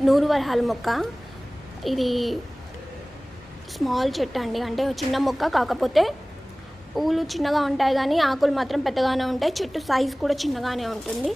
నూరు వరహాల మొక్క. ఇది స్మాల్ చెట్టు అండి. అంటే చిన్న మొక్క కాకపోతే పూలు చిన్నగా ఉంటాయి కానీ ఆకులు మాత్రం పెద్దగానే ఉంటాయి. చెట్టు సైజ్ కూడా చిన్నగానే ఉంటుంది.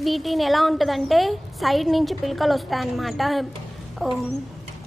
వీటిని ఎలా ఉంటుందంటే సైడ్ నుంచి పిలకలు వస్తాయన్నమాట.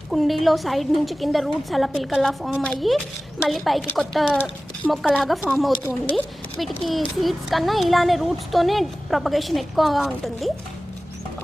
కుండీలో సైడ్ నుంచి కింద రూట్స్ అలా పిలకల్లా ఫామ్ అయ్యి మళ్ళీ పైకి కొత్త మొక్కలాగా ఫామ్ అవుతుంది. వీటికి సీడ్స్ కన్నా ఇలానే రూట్స్తోనే ప్రొపగేషన్ ఎక్కువగా ఉంటుంది.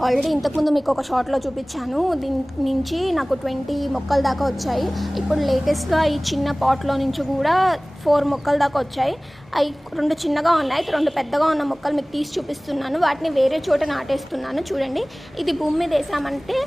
ఆల్రెడీ ఇంతకుముందు మీకు ఒక షార్ట్లో చూపించాను. దీని నుంచి నాకు ట్వంటీ మొక్కల దాకా వచ్చాయి. ఇప్పుడు లేటెస్ట్గా ఈ చిన్న పాట్లో నుంచి కూడా ఫోర్ మొక్కల దాకా వచ్చాయి. అవి రెండు చిన్నగా ఉన్నాయి. రెండు పెద్దగా ఉన్న మొక్కలు మీకు తీసి చూపిస్తున్నాను. వాటిని వేరే చోట నాటేస్తున్నాను. చూడండి. ఇది భూమి మీద వేసామంటే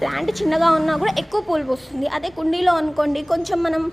ప్లాంట్ చిన్నగా ఉన్నా కూడా ఎక్కువ పూలు పూస్తుంది. అదే కుండీలో అనుకోండి కొంచెం మనం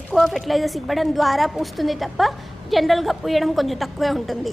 ఎక్కువ ఫెర్టిలైజర్స్ ఇవ్వడం ద్వారా పూస్తుంది తప్ప జనరల్గా పూయడం కొంచెం తక్కువే ఉంటుంది.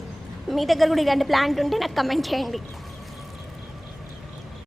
మీ దగ్గర కూడా ఇలాంటి ప్లాంట్ ఉంటే నాకు కమెంట్ చేయండి.